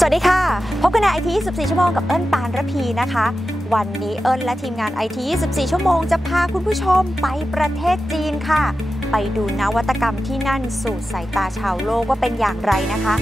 สวัสดีค่ะ พบกันในไอที24 ชั่วโมงกับเอิญปานระพีนะคะ วันนี้เอิญและทีมงานไอที24 ชั่วโมงจะพาคุณผู้ชมไปประเทศจีนค่ะ ไปดูนวัตกรรมที่นั่นสู่สายตาชาวโลกว่าเป็นอย่างไรนะคะ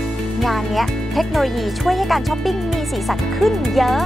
งานนี้เทคโนโลยีช่วยให้การช้อปปิ้งมีสีสันขึ้นเยอะ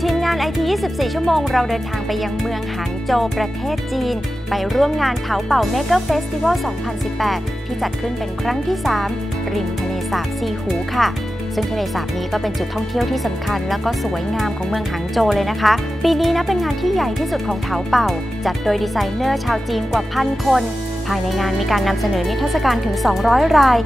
ทีมงานไอที24 ชั่วโมง เราเดินทางไปยังเมืองหางโจวประเทศจีน ไปร่วมงานเถาเป่าเมก a เฟสติวัล2018 ที่จัดขึ้นเป็นครั้งที่ 3 ริมทะเลสาบซีหูค่ะ ซึ่งทะเลสาบนี้ก็เป็นจุดท่องเที่ยวที่สำคัญ และก็สวยงามของเมืองหางโจเลยนะคะ ปีนี้นะเป็นงานที่ใหญ่ที่สุดของเถาเป่า จัดโดยดีไซเนอร์ชาวจีนกว่าพันคนภายในงานมีการนำเสนอนิทรรศการถึง 200 ราย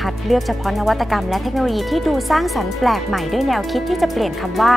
คัดเลือกเฉพาะนวัตกรรมและเทคโนโลยีที่ดูสร้างสรรค์แปลกใหม่ด้วยแนวคิดที่จะเปลี่ยนคำว่า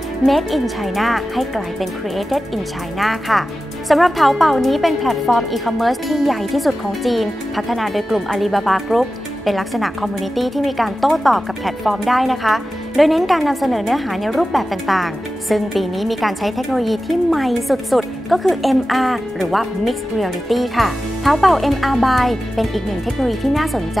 Made in China ให้กลายเป็น Created in China ค่ะสำหรับเถาเป่านี้เป็นแพลตฟอร์มอีคอมเมิร์ซที่ใหญ่ที่สุดของจีน พัฒนาโดยกลุ่ม Alibaba Group เป็นลักษณะคอมมูนิตี้ที่มีการโต้ตอบกับแพลตฟอร์มได้นะคะ โดยเน้นการนำเสนอเนื้อหาในรูปแบบต่างๆ ซึ่งปีนี้มีการใช้เทคโนโลยีที่ใหม่สุดๆ ก็คือ MR หรือว่า Mixed Reality ค่ะเท้าเป่า MR by เป็นอีกหนึ่งเทคโนโลยีที่น่าสนใจ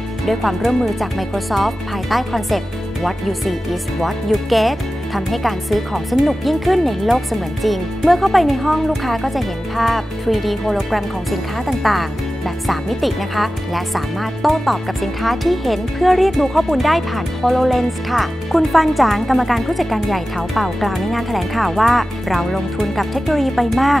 ด้วยความร่วมมือจาก Microsoft ภายใต้คอนเซปต์ What you see is what you get ทำให้การซื้อของสนุกยิ่งขึ้นในโลกเสมือนจริง เมื่อเข้าไปในห้องลูกค้าก็จะเห็นภาพ 3D hologram ของสินค้าต่างๆ แบบ 3 มิตินะคะ และสามารถโต้ตอบกับสินค้าที่เห็นเพื่อเรียกดูข้อมูลได้ผ่าน HoloLens ค่ะ คุณฟันจางกรรมการผู้จัดการใหญ่เถาเป่ากล่าวในงานแถลงข่าวว่า เราลงทุนกับเทคโนโลยีไปมาก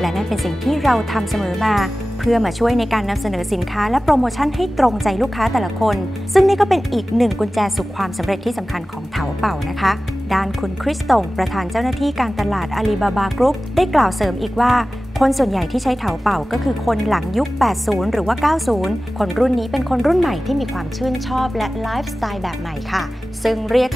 และนั่นเป็นสิ่งที่เราทำเสมอมาเพื่อมาช่วยในการนำเสนอสินค้าและโปรโมชั่นให้ตรงใจลูกค้าแต่ละคน ซึ่งนี่ก็เป็นอีกหนึ่งกุญแจสู่ความสำเร็จที่สำคัญของเถาเป่านะคะ ด้านคุณคริสตงประธานเจ้าหน้าที่การตลาดอาลีบาบากรุ๊ปได้กล่าวเสริมอีกว่าคนส่วนใหญ่ที่ใช้เถาเป่าก็คือคนหลังยุค 80 หรือว่า 90 คนรุ่นนี้เป็นคนรุ่นใหม่ที่มีความชื่นชอบและไลฟ์สไตล์แบบใหม่ค่ะ ซึ่งเรียก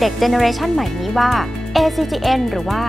เด็กเจเนอเรชันใหม่นี้ว่า ACGN หรือว่า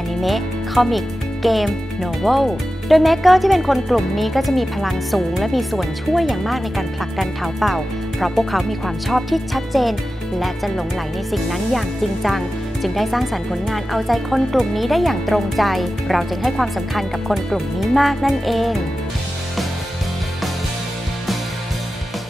Anime Comic Game Novel โดยเมกเกอร์ที่เป็นคนกลุ่มนี้ก็จะมีพลังสูง และมีส่วนช่วยอย่างมากในการผลักดันเถาเป่า เพราะพวกเขามีความชอบที่ชัดเจน และจะหลงไหลในสิ่งนั้นอย่างจริงจัง จึงได้สร้างสรรค์ผลงานเอาใจคนกลุ่มนี้ได้อย่างตรงใจ เราจึงให้ความสำคัญกับคนกลุ่มนี้มากนั่นเอง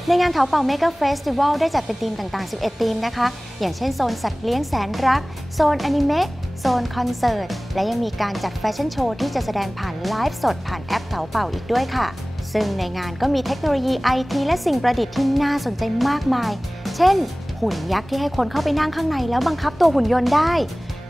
ในงานเถาเป่าเมก a เฟสติวัลได้จัดเป็นธีมต่างๆ 11 ธีมนะคะ อย่างเช่นโซนสัตว์เลี้ยงแสนรัก โซนอนิเมะ โซนคอนเสิร์ต และยังมีการจัดแฟชั่นโชว์ที่จะแสดงผ่านไลฟ์สดผ่านแอปเถาเป่าอีกด้วยค่ะ ซึ่งในงานก็มีเทคโนโลยีไอทีและสิ่งประดิษฐ์ที่น่าสนใจมากมาย เช่น หุ่นยักษ์ที่ให้คนเข้าไปนั่งข้างในแล้วบังคับตัวหุ่นยนต์ได้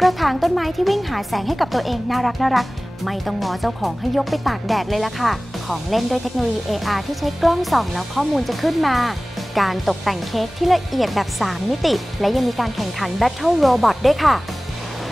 กระถางต้นไม้ที่วิ่งหาแสงให้กับตัวเองน่ารักน่ารัก ไม่ต้องงอเจ้าของให้ยกไปตากแดดเลยละค่ะ ของเล่นด้วยเทคโนโลยี AR ที่ใช้กล้องส่องแล้วข้อมูลจะขึ้นมา การตกแต่งเค้กที่ละเอียดแบบ 3 มิติ และยังมีการแข่งขัน Battle Robot ด้วยค่ะ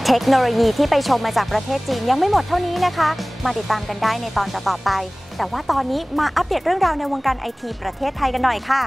เทคโนโลยีที่ไปชมมาจากประเทศจีนยังไม่หมดเท่านี้นะคะ มาติดตามกันได้ในตอนต่อๆไป แต่ว่าตอนนี้มาอัปเดตเรื่องราวในวงการไอทีประเทศไทยกันหน่อยค่ะ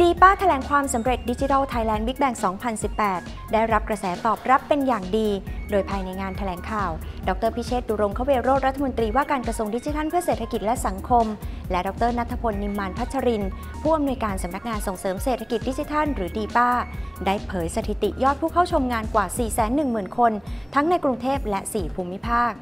ดีป้าแถลงความสำเร็จดิจิทัลไทยแลนด์บิ๊กแบง2018 ได้รับกระแสตอบรับเป็นอย่างดี โดยภายในงานแถลงข่าว ดรพิเชษดุรงคเวโรจน์รัฐมนตรีว่าการกระทรวงดิจิทัลเพื่อเศรษฐกิจและสังคม และดรนัทพล นิมมานพัชริน ผู้อำนวยการสำนักงานส่งเสริมเศรษฐกิจดิจิทัล หรือดีป้า ได้เผยสถิติยอดผู้เข้าชมงานกว่า 410,000 คน ทั้งในกรุงเทพและ 4 ภูมิภาค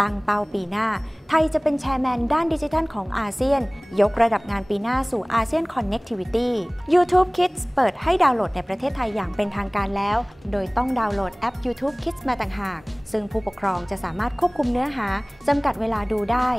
ตั้งเป้าปีหน้า ไทยจะเป็นแชร์แมนด้านดิจิทัลของอาเซียน ยกระดับงานปีหน้าสู่อาเซียน Connectivity YouTube Kids เปิดให้ดาวน์โหลดในประเทศไทยอย่างเป็นทางการแล้ว โดยต้องดาวน์โหลดแอป YouTube Kids มาต่างหาก ซึ่งผู้ปกครองจะสามารถควบคุมเนื้อหาจำกัดเวลาดูได้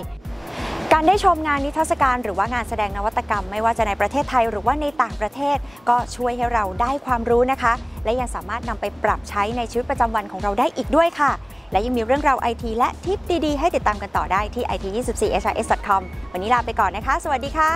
การได้ชมงานนิทรรศการหรือว่างานแสดงนวัตกรรม ไม่ว่าจะในประเทศไทยหรือว่าในต่างประเทศ ก็ช่วยให้เราได้ความรู้นะคะ และยังสามารถนำไปปรับใช้ในชีวิตประจำวันของเราได้อีกด้วยค่ะ และยังมีเรื่องราวไอทีและทิปดีๆ ให้ติดตามกันต่อได้ที่ it24hrs.com วันนี้ลาไปก่อนนะคะ สวัสดีค่ะ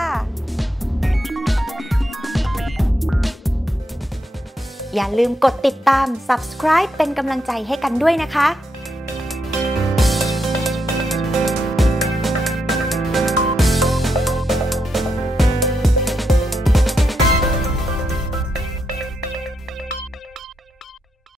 อย่าลืมกดติดตาม subscribe เป็นกำลังใจให้กันด้วยนะคะ